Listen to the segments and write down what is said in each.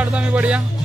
काढतो मैं बढिया।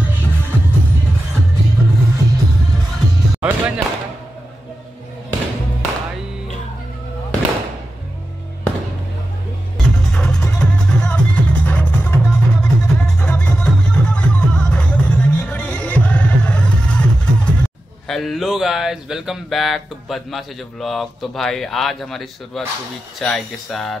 Hello guys welcome back to बदमाशी जो ब्लॉग तो भाई, आज हमारी शुरुआत हुई चाय के साथ।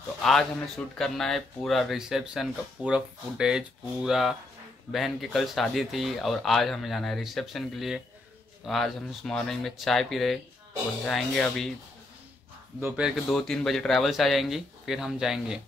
तो आज हमें शूट करना है पूरा रिसेप्शन का, पूरा फुटेज पूरा बहन की कल शादी थी और आज हमें जाना है रिसेप्शन के लिए। तो आज हम इस मॉर्निंग में चाय पी रहे और जाएँगे अभी। दोपहर के दो तीन बजे ट्रैवल्स आ जाएँगी, फिर हम जाएँगे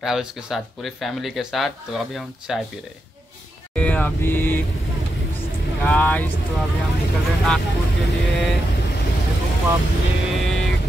ट्रैवल्स के साथ, पूरी फैमिली के साथ। तो अभी हम चाय पी रहे अभी गाइस तो अभी हम निकल रहे हैं नागपुर के लिए। देखो पब्लिक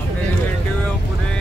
अपने रिलेटिव है पूरे।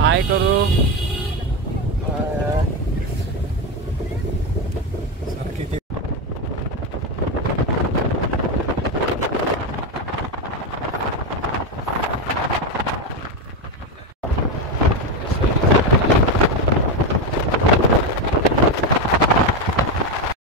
हाय करो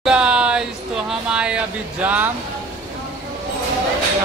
गाइस तो हम आए अभी जाम।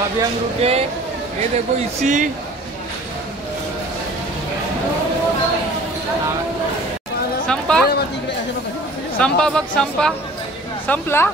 अभी हम रुके। ये देखो इसी। संपा। संपा बघ संपा। संपला।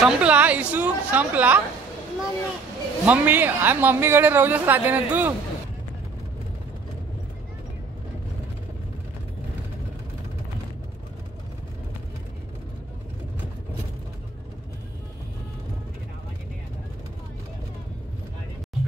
संपला इशू संपला। मम्मी। मम्मीकडे रोजच राहते ना तू.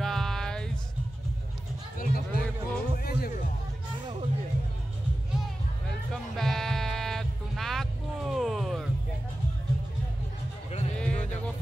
Guys. Welcome back to Nagpur ये देखो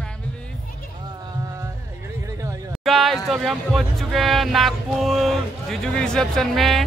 गाइस तो अभी हम पहुँच चुके हैं नागपुर जीजू की रिसेप्शन में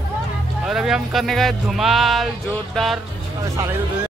और अभी हम करने गए धुमाल, जोरदार।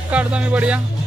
फेक कर दो बढिया।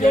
तो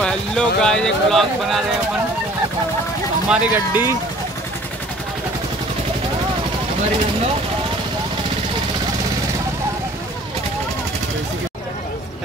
हेलो गाइस एक ब्लॉग बना रहे हैं अपन. हमारी गड्डी. हमारी गड्डी.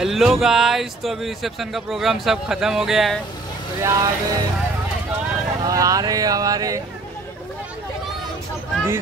हेलो गाइस तो अभी रिसेप्शन का प्रोग्राम सब खत्म हो गया है। तो यहाँ पे आ रहे हमारे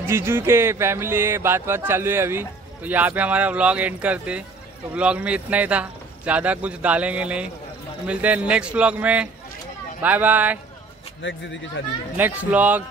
जीजू के फैमिली बात बात चालू है अभी। तो यहाँ पे हमारा व्लॉग एंड करते। तो व्लॉग में इतना ही था। ज़्यादा कुछ डालेंगे नहीं। तो मिलते हैं नेक्स्ट व्लॉग में। बाय बाय नेक्स्ट दीदी की शादी में। नेक्स्ट व्लॉग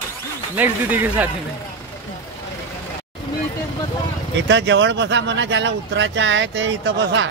नेक्स्ट दीदी की शादी में। इथं जवळ बसा म्हणा ज्याला उतरायचं आहे ते इथं बसा.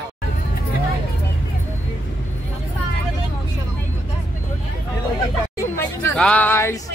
गाइस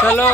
चलो।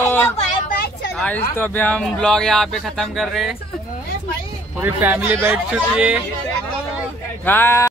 गाइस तो अभी हम ब्लॉग यहाँ पे खत्म कर रहे हैं। पूरी फैमिली बैठ चुकी है।